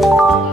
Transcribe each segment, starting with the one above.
Música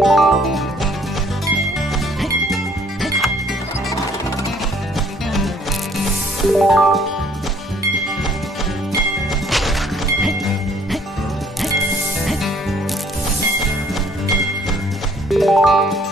はい。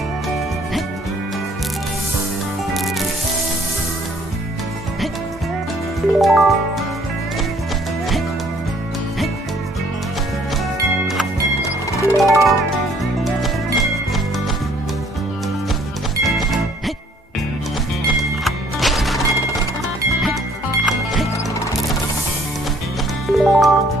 Música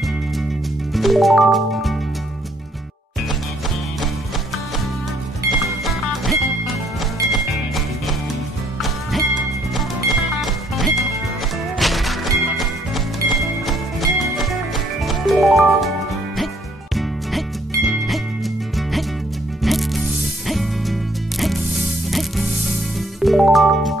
Música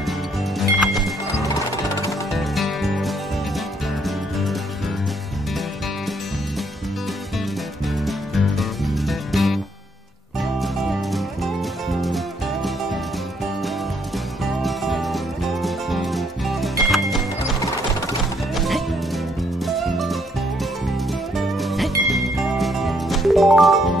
Música